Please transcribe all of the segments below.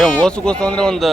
ಏನು ಓಸುಗೋಸ್ತು ಅಂದ್ರೆ ಒಂದು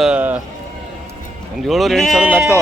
ಒಂದು ಏಳೂರು ಎಂಟು ಸಾವಿರ ಆಗ್ತಾವ.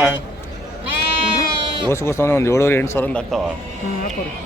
ಓಸುಗೋಸ್ತು ಅಂದ್ರೆ ಒಂದು ಏಳೂರು ಎಂಟು ಸಾವಿರ ಆಗ್ತಾವ.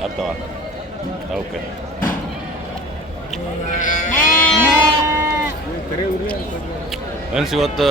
ಆಗ್ತಾವ. ಓಕೆ. ಫ್ರೆಂಡ್ಸ್, ಇವತ್ತು,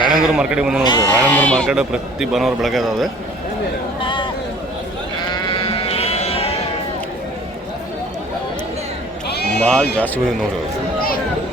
ರಾಣಂಗೂರು ಮಾರ್ಕೆಟ್ ಬಂದು ನೋಡ್ರಿ. ರಾಣಂಗೂರು ಮಾರ್ಕೆಟ್ ಪ್ರತಿ ಭಾನುವಾರ ಬೆಳಗ್ಗೆ ಅದಾವೆ. ಭಾಳ ಜಾಸ್ತಿ ಬಂದಿದೆ ನೋಡ್ರಿ.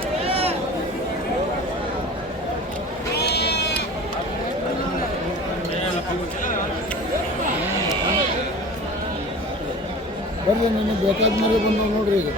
ಬರ್ರಿ ನನಗೆ ಬೇಕಾದ ಮೇಲೆ ಬಂದವು ನೋಡ್ರಿ ಈಗ.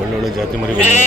ಒಳ್ಳೊಳ್ಳೆ ಜಾತಿ ಮರಿ ಬಂದಿದೆ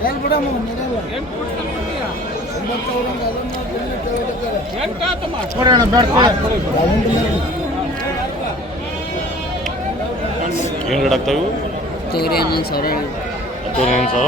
ಎಲ್ಲಿ ಬಿಡಮ್ಮ ನಡೆಯಲ್ಲ ಒಂಬತ್ತು ಸಾವಿರ ಅದನ್ನು ಅಣ್ಣ, ಬ್ಯಾಡ ಕೊಡಿ. ಅದೊಂದು ಮೇಲೆ. ಏನು ರೇಟ್ ಆಗ್ತಾವೆ ಇವು? ತೊಗರಿ ಹನ್ನೊಂದು ಸಾವಿರ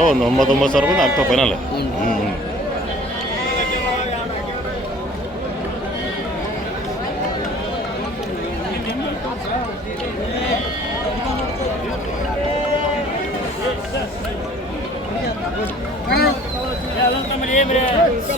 ಒಂದು ಒಂಬತ್ತೊಂಬತ್ತು ಸಾವಿರ ಬಂದು ಆಗ್ತಾವೆ ಫೈನಲ್ ಹ್ಞೂ. ಹ್ಞೂ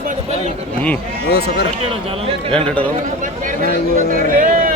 ಹ್ಞೂ ಹ್ಞೂ ಓ ಸಕರ ಏನು ರೇಟ್ ಅದಾವೆ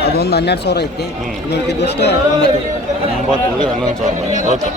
ಅದೊಂದು ಹನ್ನೆರಡು ಸಾವಿರ ಐತಿ ಹ್ಮ್. ಇದೊಂದು ಅಷ್ಟೇ ಒಂಬತ್ತು ಒಂಬತ್ತು ಉಳಿ ಹನ್ನೊಂದು ಸಾವಿರ ಓಕೆ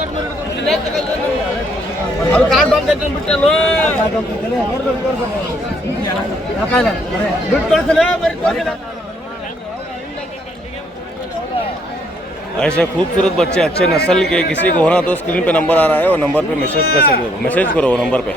ऐसे खूबसूरत बच्चे अच्छे नस्ल के किसी को होना तो स्क्रीन पे नंबर आ रहा है और नंबर पे मैसेज कर सकते हो मैसेज करो वो नंबर पे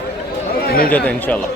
मिल जाते हैं इंशाल्लाह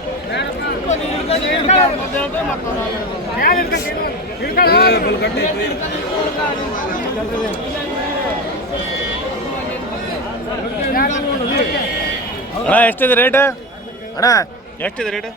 ಅಣ್ಣ ಎಷ್ಟಿದೆ ರೇಟ್? ಅಣ್ಣ ಎಷ್ಟಿದೆ ರೇಟ್?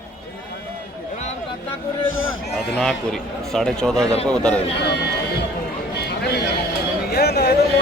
ಹದಿನಾಲ್ಕು ರೀ ಸಾಡೆ ಚೌದ ಹಜಾರ ರೂಪಾಯಿ ಬತ್ತಾರೆ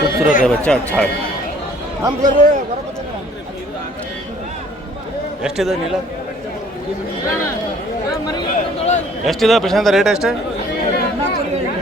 ಕುತ್ತಿರೋದೆ ಬಚ್ಚ ಅಚ್ಚಾ ಎಷ್ಟಿದೆ ನೀಲ? ಎಷ್ಟಿದೆ ಪ್ರಶಾಂತ ರೇಟ್ ಎಷ್ಟೇ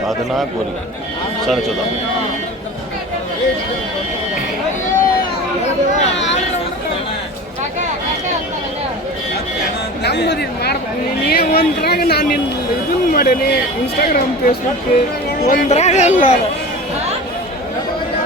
ಹದಿನಾಲ್ಕು ಸರಿ ಚೂದ. ನೀವು ಒಂದ್ರಾಗ ನಾನು ನಿನ್ನ ಇದನ್ನ ಮಾಡೀನಿ ಇನ್ಸ್ಟಾಗ್ರಾಮ್ ಫೇಸ್ಬುಕ್ ಒಂದ್ರಾಗ ಅಲ್ಲ.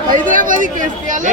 ಹೈದ್ರಾಬಾದಿ ಕೇಸ್ತಿ ಅಲ್ಲ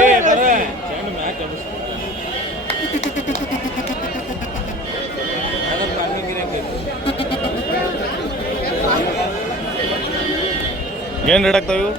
ಏನು ರೇಟ್ ಆಗ್ತಾವೆ ಇವು?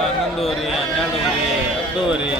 ಹನ್ನೊಂದುವರೆ ಹನ್ನೆರಡುವರೆ ಹತ್ತುವರೆ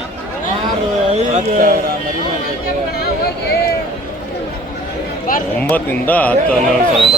ಒಂಬತ್ತಿಂದ ಹತ್ತು ಹನ್ನೆರಡು ಸಾವಿರ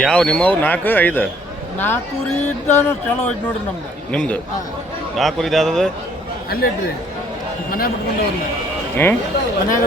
ಯಾವ ನಿಮ್ಮವು ನಾಲ್ಕು ಐದು? ನಾಲ್ಕು ಇದ್ದಾನು ಚಲೋ ಐತಿ ನೋಡ್ರಿ ನಮ್ದು. ನಿಮ್ದು? ನಾಲ್ಕು ಇದು ಯಾವ್ದು ಅಲ್ಲಿಡ್ರಿ ಮನೆ ಬಿಟ್ಕೊಂಡವ್ರನ್ನ ಹ್ಞೂ ಮನೆಯಾಗ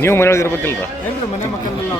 ನೀವು ಮನೆಯೊಳಗೆ ಇರ್ಬೇಕಿಲ್ರ ಏನ್ರಿ ಮನೆ ಮಕ್ಕಳೆಲ್ಲ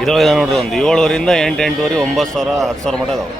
ಇದ್ರೊಳಗೆ ಇದೆ ನೋಡ್ರಿ ಒಂದು ಏಳುವರಿಂದ ಎಂಟು, ಎಂಟುವರೆ, ಒಂಬತ್ತು ಸಾವಿರ, ಹತ್ತು ಸಾವಿರ ಮಟ್ಟ ಇದಾವೆ.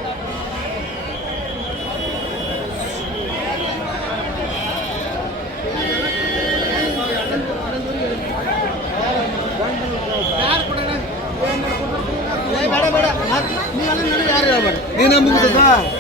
ನೀನು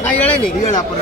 ನಾ ಹೇಳೇನಿ ಹೇಳಪ್ಪ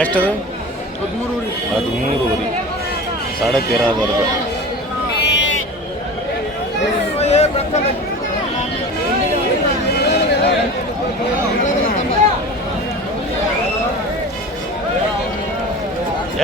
ಎಷ್ಟದು? ಹದಿಮೂರು ಹದಿಮೂರುವರೆ. ಸಾಡೆ ತೇರ ಹಜಾರ ರೂಪಾಯಿ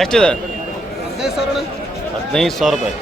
ಎಷ್ಟಿದೆ? ಹದಿನೈದು ಸಾವಿರ ಹದಿನೈದು ಸಾವಿರ ರೂಪಾಯಿ.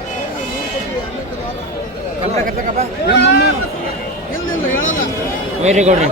ವೆರಿ ಗುಡ್ ರೀ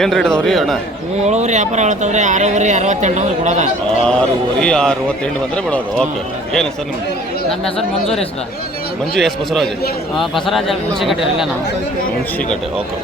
ಏನು ರೇಟ್ ಅದಾವ್ರಿ ಅಣ್ಣ? ಏಳುವರೆ ವ್ಯಾಪಾರ ಹೇಳ್ತಾವ್ರಿ ಆರೂವರೆ ಅರವತ್ತೆಂಟು ಅಂದ್ರೆ ಕೊಡೋದ. ಆರೂವರೆ ಅರವತ್ತೆಂಟು ಬಂದರೆ ಬಿಡೋದು. ಓಕೆ ಏನು ಸರ್ ನಿಮ್ದು? ನಮ್ಮ ಹೆಸರು ಮಂಜೂರಿ ಸರ್. ಮಂಜು ಎಸ್ ಬಸವರಾಜ್. ಬಸವರಾಜ್ ಹುಣಸಿಕಟ್ಟೆ ಇರಲಿಲ್ಲ ನಾವು. ಮುನ್ಸಿಗಟ್ಟೆ ಓಕೆ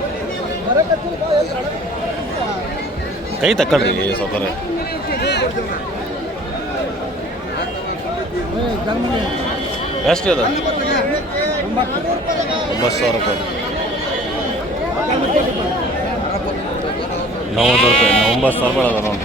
ಕೈ ತಕ್ಕಳ್ರಿ ಸೌಕರ್ಯ. ಎಷ್ಟು ಅದ ಒಂಬತ್ತು ಸಾವಿರ ರೂಪಾಯಿ. ನವ್ವತ್ತು ರೂಪಾಯಿ ಒಂಬತ್ತು ಸಾವಿರ ರೂಪಾಯಿ ಅದ ನೋಡಿ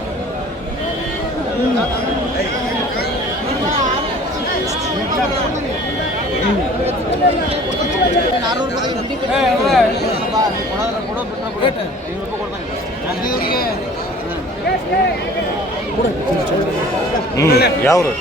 ಹ್ಞೂ ಯಾವ್ರು?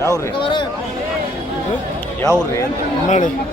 ಯಾವ್ರಿ?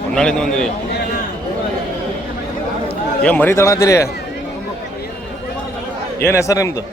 ಹೊನ್ನಾಳಿಂದ ಬಂದಿರಿ. ಏ ಮರಿ ಏನು ಹೆಸರು ನಿಮ್ಮದು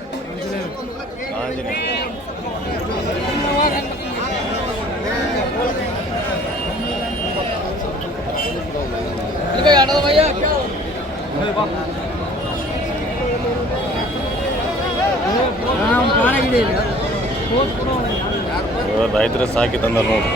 ರೈತರ ಸಾಕಿ ತಂದರು ನೋಡಿ.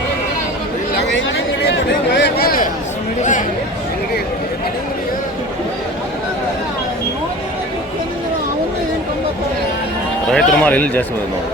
ರೈತರ ಮಾರು ಇಲ್ಲಿ ಜಾಸ್ತಿ ಬರೋದು ನೋಡಿ.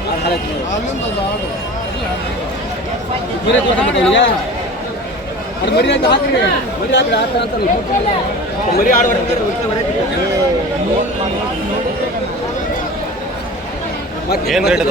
ಮತ್ತೆ ಅಲ್ಲಿಂದ ಅದು ಆಡು ಮರಿ ಆಡ್ಬಾರ್ದು ಏನು ರೇಟ್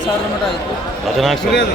ಅದಾವ ರೀ ಹದಿನಾಲ್ಕು ಸಾವಿರ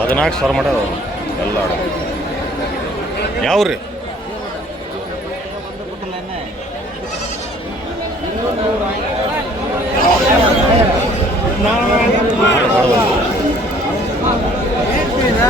ಹದಿನಾಲ್ಕು ಸಾವಿರ ಮಟ ಎಲ್ಲ ಆಡ. ಯಾವ ರೀ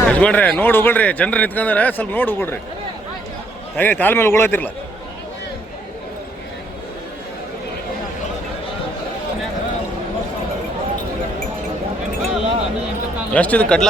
ಯಜಮಾನ್ರೆ ನೋಡಿ ಉಗುಳ್ರಿ. ಜನರು ನಿಂತ್ಕೊಂಡ್ರೆ ಸ್ವಲ್ಪ ನೋಡಿ ಉಗುಳ್ರಿ. ಹಾಗೆ ಕಾಲ ಮೇಲೆ ಉಗುಳತ್ತಿರಲ್ಲ ಎಷ್ಟಿದೆ ಕಡ್ಲ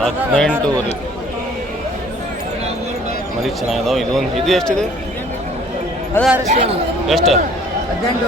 ಹದಿನೆಂಟೂವರೆ ಮರಿ ಚೆನ್ನಾಗಿದಾವೆ. ಇದೊಂದು ಇದು ಎಷ್ಟಿದೆ? ಎಷ್ಟು? ಹದಿನೆಂಟು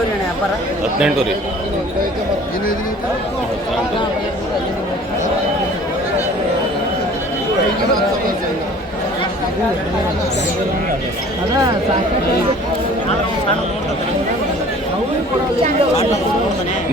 ಹದಿನೆಂಟು ರೀ.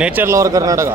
Nature lover Karnataka.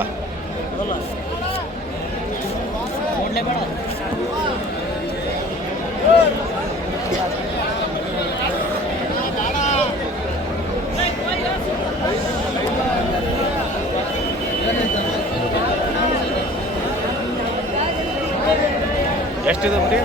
ಎಷ್ಟಿದೆ ಮರಿ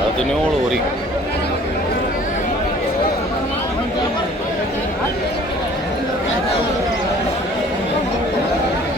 ಹದಿನೇಳುವರೆ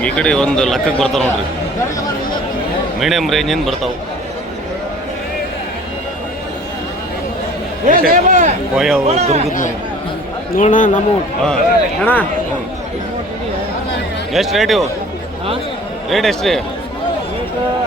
ಈ ಕಡೆ ಒಂದು ಲೆಕ್ಕಕ್ಕೆ ಬರ್ತಾರೆ ನೋಡ್ರಿ. ಮೀಡಿಯಂ ರೇಂಜಿಂದ ಬರ್ತಾವ? ಕೊಯ್ಯವು ದುರ್ಗದ ನೋಡ ನಮ್ಮ ಅಣ್ಣ. ಎಷ್ಟು ರೇಟ್ ಇವು? ರೇಟ್ ಎಷ್ಟು ರೀ?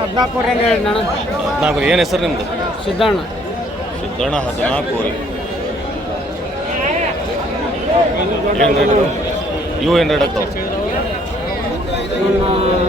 ಹದಿನಾಲ್ಕು ಏನ್ ಅಣ್ಣ? ಹದಿನಾಲ್ಕು ಏನು ಹೆಸರು ನಿಮ್ದು? ಸಿದ್ದಣ್ಣ. ಸಿದ್ದಣ್ಣ ಹದಿನಾಲ್ಕು ರೀ ಏನು ರೇಟ್ ಇವು? ಏನ್ ರೇಟ್ ಆಗ್ತಾವೆ?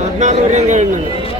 ಹದಿನಾಲ್ಕು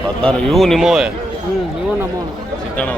ಹದಿನಾರು ಇವು ನಿಮ್ಮವೇ? ಹ್ಞೂ ಇವು ನಮ್ಮ ಸಿದ್ದಣ್ಣ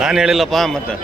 ನಾನು ಹೇಳಿಲ್ಲಪ್ಪ ಮತ್ತೆ.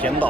ಕೆಂದ.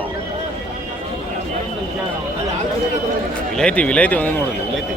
ವಿಲೈತಿ ವಿಲೈತಿ ಒಂದೇ ನೋಡಲ್ಲ ವಿಲೈತಿ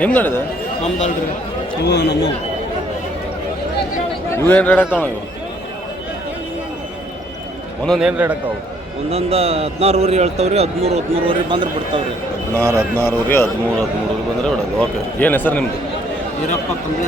ನಿಮ್ದು ನೋಡಿದ ನಮ್ದಲ್ರಿ ಇವು ನಮ್ಮ ಇವು ಏನು ರೇಟ್ ಆಗ್ತಾವ ಇವು? ಒಂದೊಂದು ಏನು ರೇಟ್ ಆಗ್ತಾವೆ ಒಂದೊಂದು ಹದಿನಾರುವರೆ ಹೇಳ್ತಾವ್ರಿ ಹದಿಮೂರು ಊರಿ ಬಂದ್ರೆ ಬಿಡ್ತಾವ್ರಿ. ಹದಿನಾರು ಹದಿನಾರು ಊರಿ ಹದಿಮೂರು ಹದಿಮೂರು ಊರಿ ಬಂದರೆ ಬಿಡೋದು ಓಕೆ. ಏನು ಹೆಸರು ನಿಮ್ಮದು ಈರಪ್ಪ ಕಂಬಳಿ.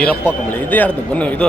ಈರಪ್ಪ ಕಂಬಳಿ. ಇದು ಯಾರ್ದು? ಬನ್ನಿ ಇದು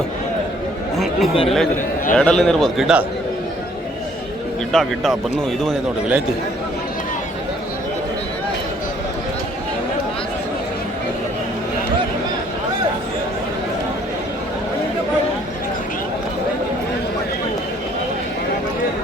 ಎರಡಲ್ಲಿ ಇರ್ಬೋದು ಗಿಡ್ಡ. ಗಿಡ್ಡ ಗಿಡ್ಡ. ಬನ್ನು ಇದು ಬಂದಿದೆ ನೋಡಿ ವಿಲೇಜ್.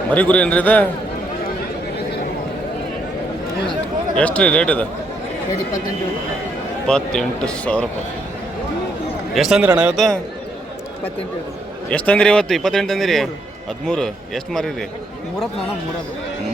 ಮರಿ ಗುರಿ ಏನ್ರಿ ಇದು? ಎಷ್ಟು ರೀ ರೇಟ್ ಇದು ಇಪ್ಪತ್ತೆಂಟು. ಸಾವಿರ ರೂಪಾಯಿ. ಎಷ್ಟು ಅಂದಿರಣ್ಣ ಇವತ್ತು? ಇಪ್ಪತ್ತೆಂಟು ಎಷ್ಟು ತಂದಿರಿ ಇವತ್ತು? ಇಪ್ಪತ್ತೆಂಟು ತಂದಿರಿ? ಹದಿಮೂರು. ಎಷ್ಟು ಮಾರಿರಿ?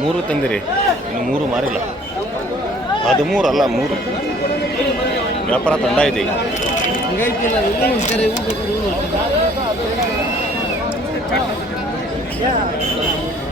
ಮೂರು ತಂದಿರಿ. ಇನ್ನು ಮೂರು ಮಾರಿಲ್ಲ. ಹದಿಮೂರು ಅಲ್ಲ ಮೂರು. ವ್ಯಾಪಾರ ತಂಡ ಇದೆ ಈಗ.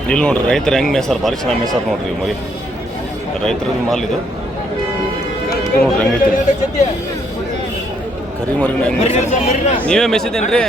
ಇಲ್ಲಿ ನೋಡ್ರಿ ರೈತರು ಹೆಂಗೆ ಮೇಸಾರ ಭಾರಿ ಚೆನ್ನಾಗಿ ಮೇಸಾರ ನೋಡ್ರಿ ಇವು ಮರಿ. ರೈತರದ್ದು ಮಾಲ್ ಇದು. ನೋಡ್ರಿ ಹೆಂಗೈತಿ ಕರಿ ಮರಿ ಹೆಂಗೆ. ನೀವೇ ಮೇಸಿದ್ದೇನ್ರಿ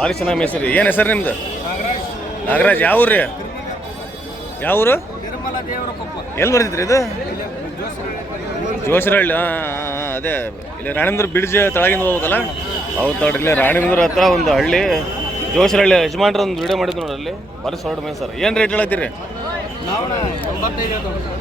ಭಾರಿ ಚೆನ್ನಾಗಿ ಮೇಸಿರಿ ಏನು ಹೆಸರು ನಿಮ್ದು? ನಾಗರಾಜ್. ಯಾವ ಯಾವೂರು ಯಾವ ಊರು? ಎಲ್ಲಿ ಬರ್ತಿದ್ರಿ ಇದು? ಜೋಶರಹಳ್ಳಿ. ಹಾಂ ಅದೇ. ಇಲ್ಲಿ ರಾಣೇಂದ್ರ ಬಿಡ್ಜ್ ತಳಗಿಂದ ಹೋಗ್ಬೇಕಲ್ಲ ಹೌದು ತಗೊಳ್ರಿ ಇಲ್ಲಿ ರಾಣೇಂದ್ರ ಹತ್ರ ಒಂದು ಹಳ್ಳಿ. ಜೋಶರಹಳ್ಳಿ ಯಜಮಾನ್ರ ಒಂದು ವಿಡಿಯೋ ಮಾಡಿದ್ರು ನೋಡಿ ಅಲ್ಲಿ. ಭಾರಿ ಸೊರಡು ಮೇ ಸರ್. ಏನು ರೇಟ್ ಹೇಳತ್ತೀರಿ?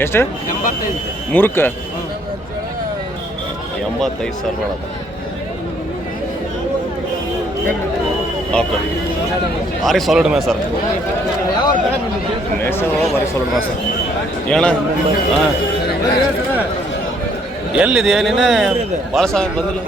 ಎಷ್ಟು? ಮೂರಕ್ಕೆ? ಎಂಬತ್ತೈದು ಸಾವಿರ ಮಾಡೋದು. ಓಕೆ. ಭಾರಿ ಸಾಲಿಡ್ ಮೇ ಸರ್. ಮೇಸರ್ ಭಾರಿ ಸಾಲಿಡ್ ಮೇ ಸರ್. ಏನ ಹಾಂ. ಎಲ್ಲಿದೆಯಾ ನೀನು? ಭಾಳ ಸಾವಿರ ಬಂದಿಲ್ಲ.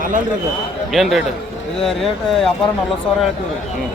ಏನು ರೇಟ್ ಇದು ರೇಟ್ ವ್ಯಾಪಾರ ನಲ್ವತ್ತು ಸಾವಿರ ಹೇಳ್ತೀವಿ ಹ್ಞೂ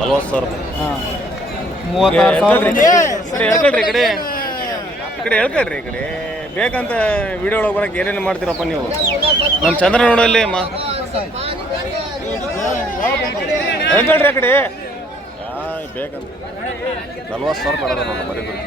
ನಲ್ವತ್ತು ಸಾವಿರ ರೂಪಾಯಿ. ಹಾಂ. ಮೂವತ್ತಾರು ಸಾವಿರ ಈ ಕಡೆ ಹೇಳ್ಕೊಳ್ರಿ ಈ ಕಡೆ. ಈ ಕಡೆ ಹೇಳ್ಕೊಳ್ರಿ ಈ ಕಡೆ. ಬೇಕಂತ ವಿಡಿಯೋ ಒಳಗೆ ಬರಕ್ಕೆ ಏನೇನು ಮಾಡ್ತೀರಪ್ಪ ನೀವು? ನಮ್ಮ ಚಂದ್ರ ನೋಡಲ್ಲಿ ಮಾ. ಹೇಳ್ಕೊಳ್ರಿ ಆ ಕಡೆ. ಯಾ ಬೇಕಂತ. ನಲ್ವತ್ತು ಸಾವಿರ ಕೊಡೋದ ನೋಡಿ ಮರಿಗುರು.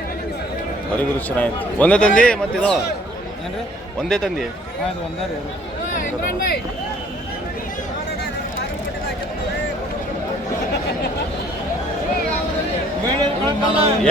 ಮರಿಗುರು ಚೆನ್ನಾಗಿತ್ತು. ಒಂದೇ ತಂದಿ ಮತ್ತಿದು? ಒಂದೇ ತಂದಿ? ಹಾಂ ಇದು ಒಂದೇ ರೀ.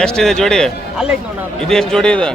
ಎಷ್ಟಿದೆ ಜೋಡಿ? ಇದು ಎಷ್ಟು ಜೋಡಿ ಇದೆ?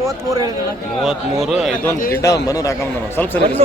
ಮೂವತ್ತ್ಮೂರು ಮೂವತ್ತ್ಮೂರು ಇದೊಂದು ಗಿಡ್ಡ ಬನ್ನೂರು ಹಾಕೊಂಡ್ ನಾನು ಸ್ವಲ್ಪ ಸರಿ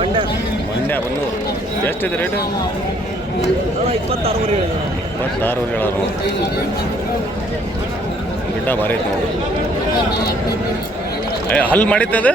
ಮಂಡ್ಯ. ಬನ್ನೂರು. ಎಷ್ಟಿದೆ ರೇಟ್? ಇಪ್ಪತ್ತಾರು ಹೇಳೋರು. ಗಿಡ್ಡ ಭಾರಿ ಐತೆ ನೋಡಿ. ಹಲ್ ಅದು?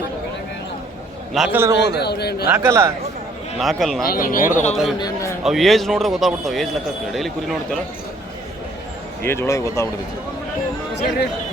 ನಾಲ್ಕಲ್ ಇರ್ಬೋದು. ನಾಲ್ಕಲ್ಲ ನಾಲ್ಕಲ್ ನಾಕಲ್. ನೋಡಿದ್ರೆ ಗೊತ್ತಾಗುತ್ತೆ ಅವು ಏಜ್ ನೋಡಿದ್ರೆ ಗೊತ್ತಾಗ್ಬಿಡ್ತಾವೆ. ಏಜ್ ಲೆಕ್ಕ ಡೈಲಿ ಕುರಿ ನೋಡ್ತೀರ ಏಜ್ ಒಳಗೆ ಗೊತ್ತಾಗ್ಬಿಡ್ತೈತಿ.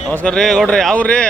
ನಮಸ್ಕಾರ ರೀ, ಗೌಡ್ರಿ ಯಾವ ರೀ?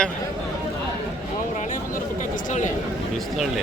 ಬಿಸ್ಲಳ್ಳಿ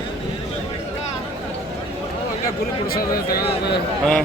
ಹಾಂ.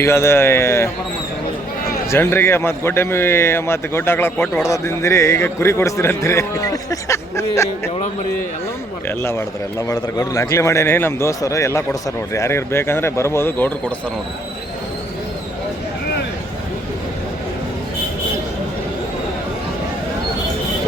ಈಗ ಅದ, ಜನರಿಗೆ ಮತ್ತು ಗೊಡ್ಡೆಮ್ಮಿ ಮತ್ತು ಗೊಡ್ಡ ಹಾಕಳ ಕೊಟ್ಟು ಹೊಡೆದ ತಿಂದಿರಿ, ಈಗ ಕುರಿ ಕೊಡಿಸ್ತೀರಿ ಅಂತೀರಿ. ಎಲ್ಲ ಮಾಡ್ತಾರೆ ಎಲ್ಲ ಮಾಡ್ತಾರೆ. ಗೌಡ್ರು ನಕಲಿ ಮಾಡೇನಿ ನಮ್ಮ ದೋಸ್ತರು? ಎಲ್ಲ ಕೊಡಿಸ್ತಾರೆ ನೋಡ್ರಿ. ಯಾರಿಗಾರು ಬೇಕಂದ್ರೆ ಬರ್ಬೋದು, ಗೌಡ್ರು ಕೊಡಿಸ್ತಾರೆ ನೋಡ್ರಿ.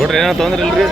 ನೋಡ್ರಿ ಏನೋ ತೊಂದ್ರೆ ಇಲ್ರಿ?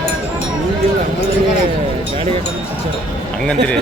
ಹಂಗಂತೀರಿ.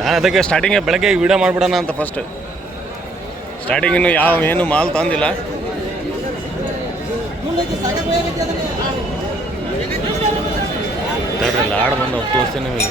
ನಾನು ಅದಕ್ಕೆ ಸ್ಟಾರ್ಟಿಂಗೇ ಬೆಳಗ್ಗೆ ವಿಡಿಯೋ ಮಾಡ್ಬಿಡೋಣ ಅಂತ ಫಸ್ಟ್ ಸ್ಟಾರ್ಟಿಂಗ್ ಇನ್ನು ಯಾವ ಏನು ಮಾಲ್ ತಂದಿಲ್ಲ. ಲಾಡ್ ಬಂದು ತೋರಿಸ್ತೀನಿ ನಿಮಗೆ.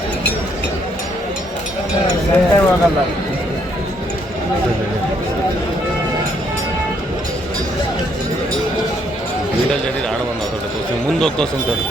ವಿಡಿಯೋ ಜಡಿ ಲಾಡ್ ತೋರಿಸಿ ತೋರಿಸ್ತೀನಿ ಮುಂದೆ ಹೋಗಿ ತೋರಿಸ್ತೀನಿ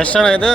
ಎಷ್ಟು ಅಣ್ಣ ಇದು?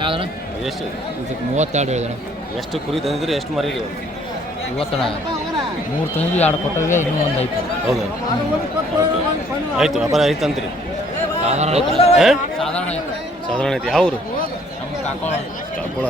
ಯಾವ್ದಣ್ಣ? ಎಷ್ಟು? ಇದಕ್ಕೆ ಮೂವತ್ತೆರಡು ಹೇಳಿದಣ ಎಷ್ಟು ಕುರಿ ತಂದಿದ್ರಿ ಎಷ್ಟು ಮರಿ ಇವತ್ತಣ ಮೂರು ತಂದಿ ಎರಡು ಕೊಟ್ಟವೆ ಇನ್ನೂ ಒಂದು ಐತೆ. ಹೌದು? ಆಯ್ತು ವ್ಯಾಪಾರ ಐತೆ ಅಂತೀರಿ. ಸಾಧಾರಣ ಸಾಧಾರಣ ಐತೆ. ಸಾಧಾರಣ ಐತಿ. ಯಾವ ಊರು ನಮ್ಮ ಕಾಕೋಳ. ಕಾಕೊಳ.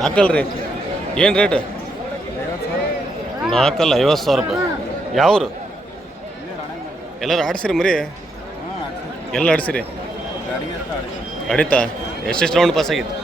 ನಾಲ್ಕಲ್ರಿ? ಏನು ರೇಟ್ ನಾಲ್ಕಲ್ಲ, ಐವತ್ತು ಸಾವಿರ ರೂಪಾಯಿ. ಯಾವ್ರು? ಎಲ್ಲರೂ ಆಡಿಸ್ರಿ ಮರಿ? ಎಲ್ಲ ಆಡಿಸ್ರಿ ಅಡಿತಾ ಎಷ್ಟೆಷ್ಟು ರೌಂಡ್ ಪಾಸ್ ಆಗಿತ್ತು?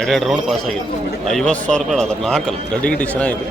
ಎರಡೆರಡು ರೌಂಡ್ ಪಾಸ್ ಆಗಿತ್ತು. ಐವತ್ತು ಸಾವಿರ ರೂಪಾಯಿ ಅದ ನಾಲ್ಕಲ್ಲ. ಗಡ್ಡಿ ಗಿಡ್ಡಿ ಚೆನ್ನಾಗಿದೆ.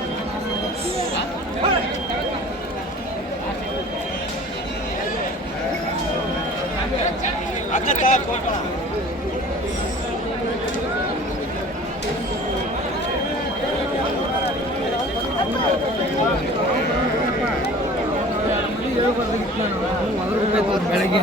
ಬೆಳಗ್ಗೆ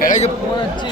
ಬೆಳಗ್ಗೆ ಫೋನ್ ಹಚ್ಚಿ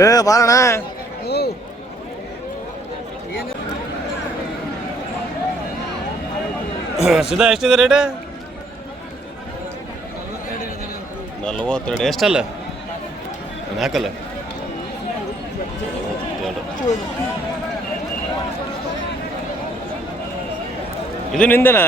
ಏ ಬಾರಣ್ಣ ಸಿದ್ಧ ಎಷ್ಟಿದೆ ರೇಟ್ ನಲ್ವತ್ತೆರಡು ಎಷ್ಟಲ್ಲ? ಹಾಕಲ್ಲ. ಇದು ನಿಂದೆನಾ?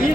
ಈ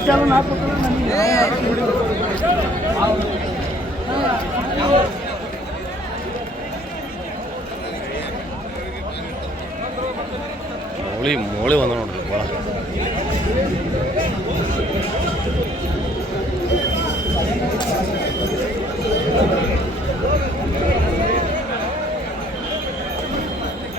ಚಾಲು ನಾಲ್ಕು ನನಗೆ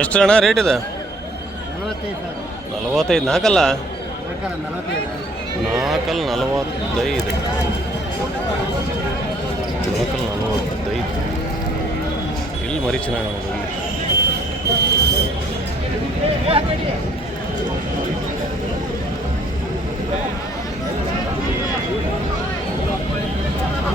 ಎಷ್ಟು ಅಣ್ಣ ರೇಟ್ ಇದೆ? ನಲವತ್ತೈದು ನಾಲ್ಕಲ್ಲ? ನಾಲ್ಕಲ್ಲಿ ನಲವತ್ತೈದು. ನಾಲ್ಕಲ್ಲಿ ನಲವತ್ತೈದು. ಇಲ್ಲಿ ಮರಿ ಚೆನ್ನಾಗಿ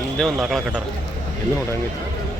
ಒಂದೇ ಒಂದು ಆಕಳ ಕಟ್ಟಾರ. ಎಲ್ಲೂ ನೋಡಿ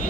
ಹಂಗೈತಿ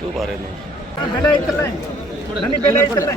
ತೂ ಬಾರಿ ಐತ್ ನೋಡಿ ಬೆಲೆ ಐತಲ್ಲ ನನಗೆ ಬೆಲೆ ಐತಲ್ಲ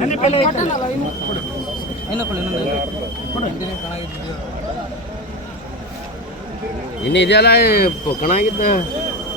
ನನಗೆ ಬೆಲೆ ಐತಲ್ಲ ಇನ್ನು ಇದೆಯಲ್ಲ ಕಣಾಗಿದ್ದ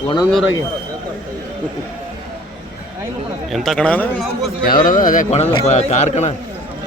ಒಣಂದೂರಾಗೆ ಎಂತ ಕಣ ಅದ? ಯಾವ್ರದ? ಅದೇ ಕೊಣಂದ ಕಾರ್ ಕಣ.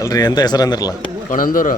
ಅಲ್ರಿ ಎಂತ ಹೆಸರು ಅಂದಿರಲ್ಲ? ಕೊಣಂದೂರು.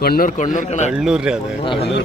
ಕೊಣ್ಣೂರು ಕೊಣ್ಣೂರು ಕಣ. ಕಣ್ಣೂರು ರೀ ಅದು. ಕಣ್ಣೂರು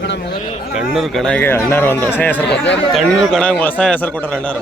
ಕಣ್ಣೂರು ಕಣಗೆ ಅಣ್ಣಾರು ಒಂದು ಹೊಸ ಹೆಸರು ಕೊಟ್ಟ ಕಣ್ಣೂರು ಕಣಗೆ ಹೊಸ ಹೆಸರು ಕೊಟ್ಟಾರ ಅಣ್ಣಾರು.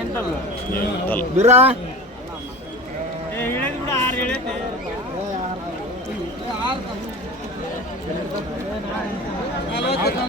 ಎಂತಲ್ಲ. ಬಿರಾ